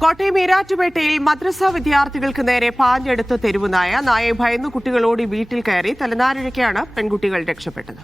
കോട്ടയം ഈരാറ്റുപേട്ടയിൽ മദ്രസ വിദ്യാർത്ഥികൾക്ക് നേരെ പാഞ്ഞെടുത്ത് തെരുവ് നായ നായെ ഭയന്നു കുട്ടികളോടി വീട്ടിൽ കയറി തലനാരിഴയ്ക്കാണ് പെൺകുട്ടികൾ രക്ഷപ്പെട്ടത്.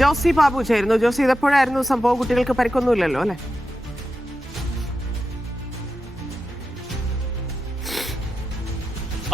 ജോസി ബാബു ചേരുന്നു. ജോസി ഇതെപ്പോഴായിരുന്നു സംഭവം? കുട്ടികൾക്ക് പരിക്കൊന്നുമില്ലല്ലോ അല്ലെ?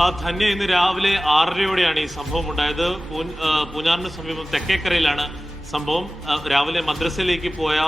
ആ ധന്യ ഇന്ന് രാവിലെ ആറരയോടെയാണ് ഈ സംഭവം ഉണ്ടായത്. പൂഞ്ഞാറിന് സമീപം തെക്കേക്കരയിലാണ് സംഭവം. രാവിലെ മദ്രസയിലേക്ക് പോയ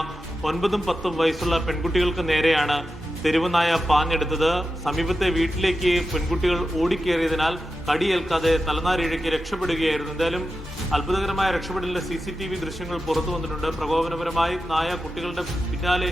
ഒൻപതും പത്തും വയസ്സുള്ള പെൺകുട്ടികൾക്ക് നേരെയാണ് തെരുവുനായ പാഞ്ഞെടുത്തത്. സമീപത്തെ വീട്ടിലേക്ക് പെൺകുട്ടികൾ ഓടിക്കേറിയതിനാൽ കടിയേൽക്കാതെ തലനാരിഴയ്ക്ക് രക്ഷപ്പെടുകയായിരുന്നു. എന്തായാലും അത്ഭുതകരമായ രക്ഷപ്പെടലിന്റെ സി സി ടി വി ദൃശ്യങ്ങൾ പുറത്തു വന്നിട്ടുണ്ട്. പ്രകോപനപരമായി നായ കുട്ടികളുടെ പിന്നാലെ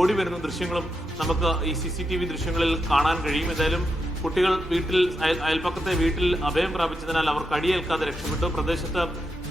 ഓടി വരുന്ന ദൃശ്യങ്ങളും നമുക്ക് ഈ സി സി ടി വി ദൃശ്യങ്ങളിൽ കാണാൻ കഴിയും. എന്തായാലും കുട്ടികൾ വീട്ടിൽ അയൽപ്പക്കത്തെ വീട്ടിൽ അഭയം പ്രാപിച്ചതിനാൽ അവർ കടിയേൽക്കാതെ രക്ഷപ്പെട്ടു. പ്രദേശത്ത്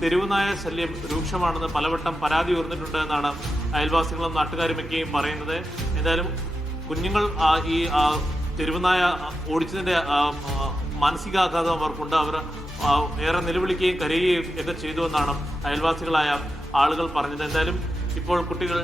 തെരുവുനായ ശല്യം രൂക്ഷമാണെന്ന് പലവട്ടം പരാതി ഉയർന്നിട്ടുണ്ട് എന്നാണ് അയൽവാസികളും നാട്ടുകാരുമൊക്കെയും പറയുന്നത്. എന്തായാലും കുഞ്ഞുങ്ങൾ ഈ തെരുവുനായ ഓടിച്ചതിന്റെ മാനസികാഘാതം അവർക്കുണ്ട്. അവർ ഏറെ നിലവിളിക്കുകയും കരയുകയും ഒക്കെ ചെയ്തു എന്നാണ് അയൽവാസികളായ ആളുകൾ പറഞ്ഞത്. എന്തായാലും ഇപ്പോൾ കുട്ടികൾ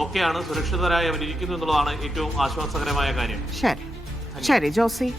ഓക്കെയാണ് സുരക്ഷിതരായി അവരിയ്ക്കുന്നു എന്നുള്ളതാണ് ഏറ്റവും ആശ്വാസകരമായ കാര്യം. ശരി. ശരി ജോസി.